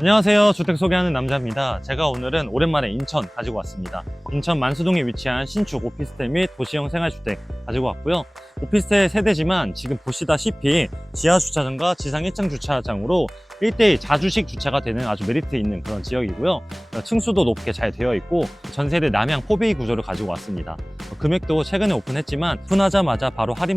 안녕하세요. 주택 소개하는 남자입니다. 제가 오늘은 오랜만에 인천 가지고 왔습니다. 인천 만수동에 위치한 신축 오피스텔 및 도시형 생활주택 가지고 왔고요. 오피스텔 세대지만 지금 보시다시피 지하 주차장과 지상 1층 주차장으로 1대1 자주식 주차가 되는 아주 메리트 있는 그런 지역이고요. 층수도 높게 잘 되어 있고 전세대 남향 포베이 구조를 가지고 왔습니다. 어, 금액도 최근에 오픈했지만 오픈하자마자 바로 할인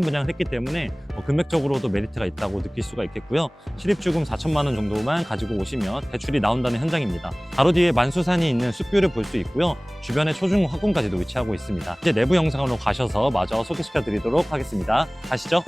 분양을 했기 때문에 어, 금액적으로도 메리트가 있다고 느낄 수가 있겠고요. 실입주금 4천만 원 정도만 가지고 오시면 대출이 나온다는 현장입니다. 바로 뒤에 만수산이 있는 숲뷰를 볼 수 있고요. 주변에 초중 학군까지도 위치하고 있습니다. 이제 내부 영상으로 가셔서 마저 소개시켜 드리도록 하겠습니다. 가시죠.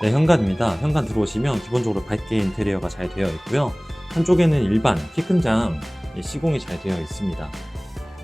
네, 현관입니다. 현관 들어오시면 기본적으로 밝게 인테리어가 잘 되어 있고요. 한쪽에는 일반 키 큰 장 시공이 잘 되어 있습니다.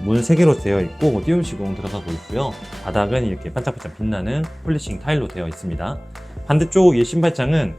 문 3개로 되어 있고 띄움 시공 들어가고 있고요. 바닥은 이렇게 반짝반짝 빛나는 폴리싱 타일로 되어 있습니다. 반대쪽 이 신발장은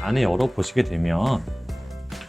안에 열어 보시게 되면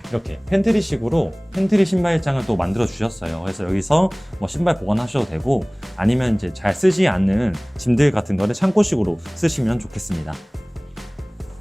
이렇게 팬트리식으로 팬트리 신발장을 또 만들어 주셨어요. 그래서 여기서 뭐 신발 보관하셔도 되고 아니면 이제 잘 쓰지 않는 짐들 같은 거를 창고식으로 쓰시면 좋겠습니다.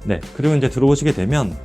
네, 그리고 이제 들어오시게 되면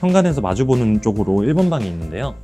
현관에서 마주보는 쪽으로 1번 방이 있는데요.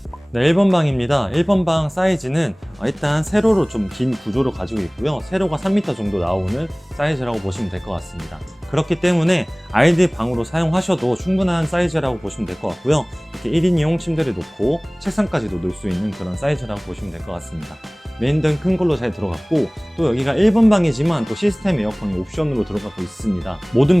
네, 1번 방입니다. 1번 방 사이즈는 일단 세로로 좀 긴 구조를 가지고 있고요. 세로가 3m 정도 나오는 사이즈라고 보시면 될 것 같습니다. 그렇기 때문에 아이들 방으로 사용하셔도 충분한 사이즈라고 보시면 될 것 같고요. 이렇게 1인용 침대를 놓고 책상까지도 놓을 수 있는 그런 사이즈라고 보시면 될 것 같습니다. 메인등 큰 걸로 잘 들어갔고 또 여기가 1번 방이지만 또 시스템 에어컨이 옵션으로 들어가고 있습니다. 모든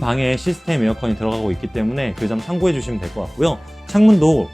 방에 시스템 에어컨이 들어가고 있기 때문에 그 점 참고해 주시면 될 것 같고요. 창문도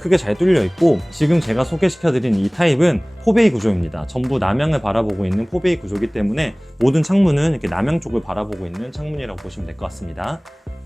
크게 잘 뚫려 있고 지금 제가 소개시켜드린 이 타입은 포베이 구조입니다. 전부 남향을 바라보고 있는 포베이 구조이기 때문에 모든 창문은 이렇게 남향 쪽을 바라보고 있는 창문이라고 보시면 될 것 같습니다.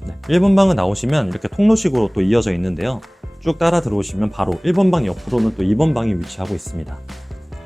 네, 1번 방은 나오시면 이렇게 통로식으로 또 이어져 있는데요. 쭉 따라 들어오시면 바로 1번 방 옆으로는 또 2번 방이 위치하고 있습니다.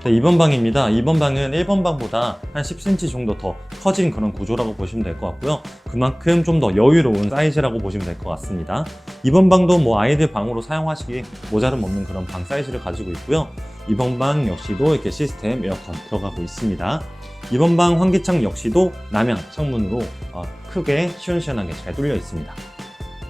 네, 2번 방입니다. 2번 방은 1번 방보다 한 10cm 정도 더 커진 그런 구조라고 보시면 될 것 같고요. 그만큼 좀 더 여유로운 사이즈라고 보시면 될 것 같습니다. 2번 방도 뭐 아이들 방으로 사용하시기 모자름 없는 그런 방 사이즈를 가지고 있고요. 2번 방 역시도 이렇게 시스템 에어컨 들어가고 있습니다. 2번 방 환기창 역시도 남향 창문으로 어, 크게 시원시원하게 잘 뚫려 있습니다.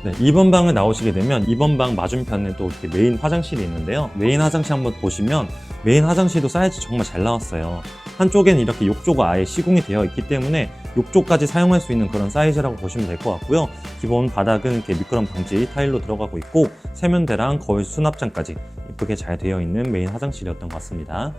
네, 2번 방을 나오시게 되면 2번 방 맞은편에 또 이렇게 메인 화장실이 있는데요. 메인 화장실 한번 보시면 메인 화장실도 사이즈 정말 잘 나왔어요. 한쪽엔 이렇게 욕조가 아예 시공이 되어 있기 때문에 욕조까지 사용할 수 있는 그런 사이즈라고 보시면 될 것 같고요. 기본 바닥은 이렇게 미끄럼 방지 타일로 들어가고 있고 세면대랑 거울 수납장까지 이쁘게 잘 되어 있는 메인 화장실이었던 것 같습니다.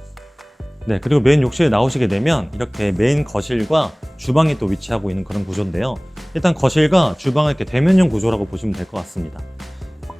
네, 그리고 메인 욕실 나오시게 되면 이렇게 메인 거실과 주방이 또 위치하고 있는 그런 구조인데요. 일단 거실과 주방을 이렇게 대면형 구조라고 보시면 될 것 같습니다.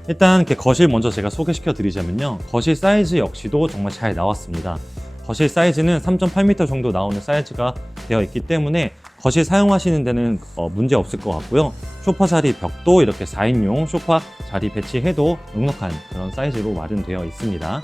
일단 이렇게 거실 먼저 제가 소개시켜 드리자면요. 거실 사이즈 역시도 정말 잘 나왔습니다. 거실 사이즈는 3.8m 정도 나오는 사이즈가 되어 있기 때문에 거실 사용하시는 데는 어, 문제 없을 것 같고요. 소파 자리 벽도 이렇게 4인용 소파 자리 배치해도 넉넉한 그런 사이즈로 마련되어 있습니다.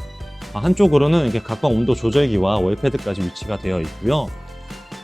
아, 한쪽으로는 이렇게 각방 온도 조절기와 월패드까지 위치가 되어 있고요.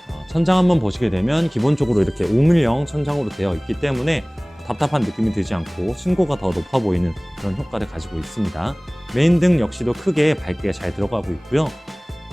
어, 천장 한번 보시게 되면 기본적으로 이렇게 우물형 천장으로 되어 있기 때문에 답답한 느낌이 들지 않고 층고가 더 높아 보이는 그런 효과를 가지고 있습니다. 메인 등 역시도 크게 밝게 잘 들어가고 있고요.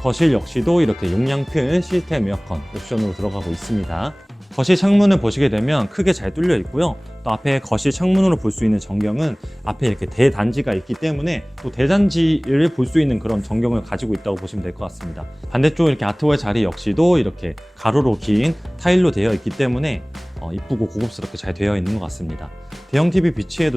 거실 역시도 이렇게 용량 큰 시스템 에어컨 옵션으로 들어가고 있습니다. 거실 창문을 보시게 되면 크게 잘 뚫려 있고요. 또 앞에 거실 창문으로 볼 수 있는 전경은 앞에 이렇게 대단지가 있기 때문에 또 대단지를 볼 수 있는 그런 전경을 가지고 있다고 보시면 될 것 같습니다. 반대쪽 이렇게 아트월 자리 역시도 이렇게 가로로 긴 타일로 되어 있기 때문에 어, 이쁘고 고급스럽게 잘 되어 있는 것 같습니다. 대형 TV 비치에도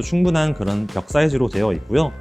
충분한 그런 벽 사이즈로 되어 있고요.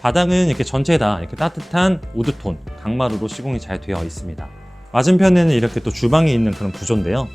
바닥은 이렇게 전체 다 이렇게 따뜻한 우드톤 강마루로 시공이 잘 되어 있습니다. 맞은편에는 이렇게 또 주방이 있는 그런 구조인데요.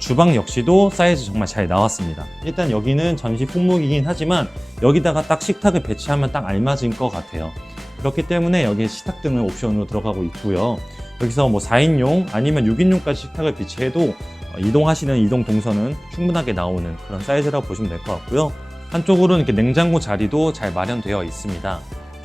주방 역시도 사이즈 정말 잘 나왔습니다. 일단 여기는 전시 품목이긴 하지만 여기다가 딱 식탁을 배치하면 딱 알맞은 것 같아요. 그렇기 때문에 여기에 식탁 등을 옵션으로 들어가고 있고요. 여기서 뭐 4인용 아니면 6인용까지 식탁을 배치해도 어, 이동하시는 이동 동선은 충분하게 나오는 그런 사이즈라고 보시면 될 것 같고요. 한쪽으로는 이렇게 냉장고 자리도 잘 마련되어 있습니다.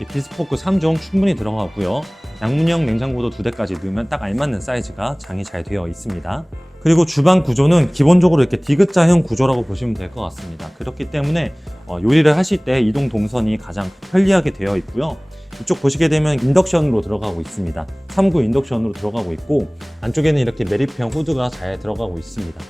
비스포크 3종 충분히 들어가고요. 양문형 냉장고도 두 대까지 넣으면 딱 알맞는 사이즈가 장이 잘 되어 있습니다. 그리고 주방 구조는 기본적으로 이렇게 디귿자형 구조라고 보시면 될 것 같습니다. 그렇기 때문에 어, 요리를 하실 때 이동 동선이 가장 편리하게 되어 있고요. 이쪽 보시게 되면 인덕션으로 들어가고 있습니다. 3구 인덕션으로 들어가고 있고 안쪽에는 이렇게 메리트형 후드가 잘 들어가고 있습니다.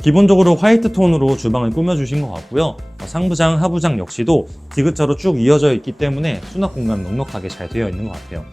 기본적으로 화이트 톤으로 주방을 꾸며주신 것 같고요. 어, 상부장, 하부장 역시도 디귿자로 쭉 이어져 있기 때문에 수납 공간 넉넉하게 잘 되어 있는 것 같아요.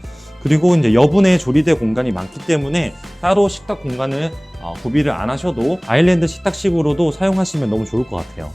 그리고 이제 여분의 조리대 공간이 많기 때문에 따로 식탁 공간을 어, 구비를 안 하셔도 아일랜드 식탁식으로도 사용하시면 너무 좋을 것 같아요.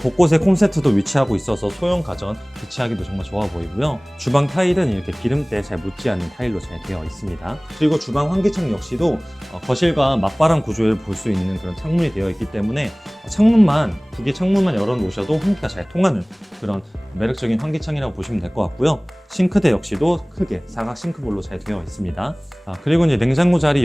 곳곳에 콘센트도 위치하고 있어서 소형 가전 비치하기도 정말 좋아 보이고요. 주방 타일은 이렇게 기름때 잘 묻지 않는 타일로 잘 되어 있습니다. 그리고 주방 환기창 역시도 어, 거실과 맞바람 구조를 볼 수 있는 그런 창문이 되어 있기 때문에 어, 창문만 두 개 창문만 열어 놓으셔도 환기가 잘 통하는 그런 매력적인 환기창이라고 보시면 될 것 같고요. 싱크대 역시도 크게 사각 싱크볼로 잘 되어 있습니다. 아, 그리고 이제 냉장고 자리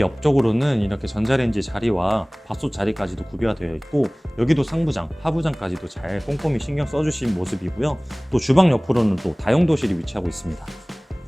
옆쪽으로는 이렇게 전자레인지 자리와 밥솥 자리까지도 구비가 되어 있고 여기도 상부장, 하부장까지도 잘 꼼꼼히 신경 써주신 모습이고요. 또 주방 옆으로는 또 다용도실이 위치하고 있습니다.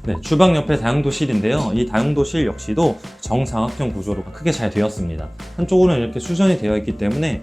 네, 주방 옆에 다용도실인데요. 이 다용도실 역시도 정사각형 구조로 크게 잘 되었습니다. 한쪽으로는 이렇게 수전이 되어 있기 때문에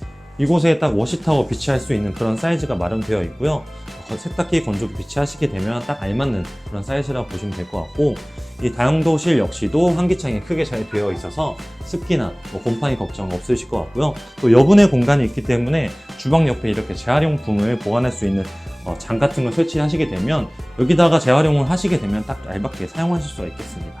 이곳에 딱 워시타워 비치할 수 있는 그런 사이즈가 마련되어 있고요. 어, 세탁기 건조기 비치하시게 되면 딱 알맞는 그런 사이즈라고 보시면 될 것 같고 이 다용도실 역시도 환기창이 크게 잘 되어 있어서 습기나 뭐 곰팡이 걱정 없으실 것 같고요. 또 여분의 공간이 있기 때문에 주방 옆에 이렇게 재활용품을 보관할 수 있는 어, 장 같은 걸 설치하시게 되면 여기다가 재활용을 하시게 되면 딱 알맞게 사용하실 수가 있겠습니다.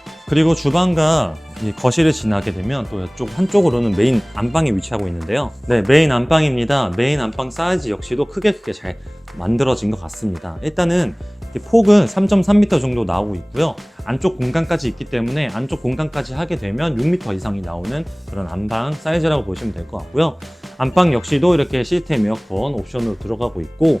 그리고 주방과 이 거실을 지나게 되면 또 이쪽 한쪽으로는 메인 안방이 위치하고 있는데요. 네, 메인 안방입니다. 메인 안방 사이즈 역시도 크게 크게 잘 만들어진 것 같습니다. 일단은 폭은 3.3m 정도 나오고 있고요. 안쪽 공간까지 있기 때문에 안쪽 공간까지 하게 되면 6m 이상이 나오는 그런 안방 사이즈라고 보시면 될 것 같고요. 안방 역시도 이렇게 시스템 에어컨 옵션으로 들어가고 있고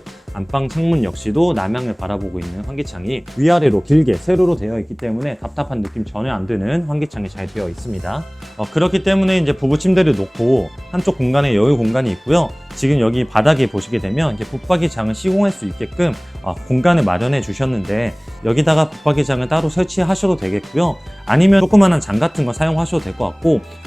안방 창문 역시도 남향을 바라보고 있는 환기창이 위아래로 길게 세로로 되어 있기 때문에 답답한 느낌 전혀 안 드는 환기창이 잘 되어 있습니다. 어, 그렇기 때문에 이제 부부 침대를 놓고 한쪽 공간에 여유 공간이 있고요. 지금 여기 바닥에 보시게 되면 이제 붙박이장을 시공할 수 있게끔 어, 공간을 마련해 주셨는데 여기다가 붙박이장을 따로 설치하셔도 되겠고요. 아니면 조그마한 장 같은 거 사용하셔도 될 것 같고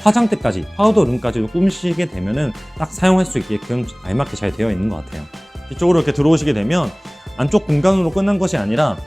화장대까지 파우더 룸까지도 꾸미시게 되면은 딱 사용할 수 있게끔 알맞게 잘 되어 있는 것 같아요. 이쪽으로 이렇게 들어오시게 되면 안쪽 공간으로 끝난 것이 아니라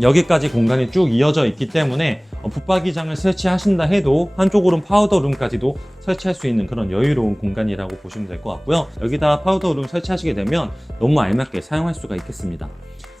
여기까지 공간이 쭉 이어져 있기 때문에 어, 붙박이장을 설치하신다 해도 한쪽으로는 파우더 룸까지도 설치할 수 있는 그런 여유로운 공간이라고 보시면 될 것 같고요. 여기다 파우더 룸 설치하시게 되면 너무 알맞게 사용할 수가 있겠습니다.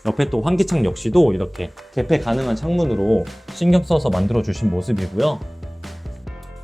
옆에 또 환기창 역시도 이렇게 개폐 가능한 창문으로 신경 써서 만들어 주신 모습이고요.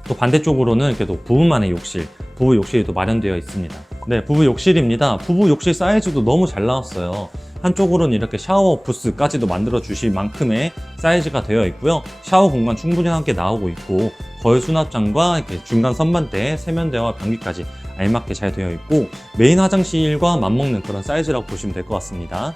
또 반대쪽으로는 이렇게 또 부부만의 욕실, 부부 욕실이 또 마련되어 있습니다. 네, 부부 욕실입니다. 부부 욕실 사이즈도 너무 잘 나왔어요. 한쪽으로는 이렇게 샤워 부스까지도 만들어 주실 만큼의 사이즈가 되어 있고요. 샤워 공간 충분히 함께 나오고 있고 거울 수납장과 이렇게 중간 선반대, 세면대와 변기까지 알맞게 잘 되어 있고 메인 화장실과 맞먹는 그런 사이즈라고 보시면 될 것 같습니다.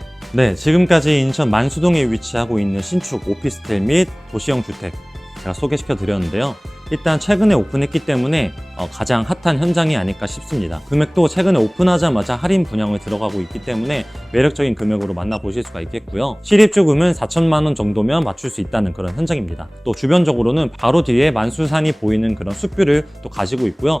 네, 지금까지 인천 만수동에 위치하고 있는 신축 오피스텔 및 도시형 주택 제가 소개시켜 드렸는데요. 일단 최근에 오픈했기 때문에 어, 가장 핫한 현장이 아닐까 싶습니다. 금액도 최근에 오픈하자마자 할인 분양을 들어가고 있기 때문에 매력적인 금액으로 만나보실 수가 있겠고요. 실입주금은 4천만 원 정도면 맞출 수 있다는 그런 현장입니다. 또 주변적으로는 바로 뒤에 만수산이 보이는 그런 숲뷰를 또 가지고 있고요.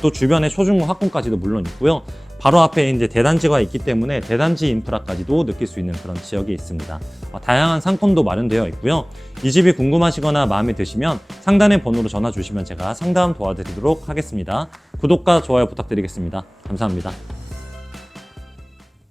또 주변에 초중고 학군까지도 물론 있고요. 바로 앞에 이제 대단지가 있기 때문에 대단지 인프라까지도 느낄 수 있는 그런 지역이 있습니다. 어, 다양한 상권도 마련되어 있고요. 이 집이 궁금하시거나 마음에 드시면 상단의 번호로 전화 주시면 제가 상담 도와드리도록 하겠습니다. 구독과 좋아요 부탁드리겠습니다. 감사합니다.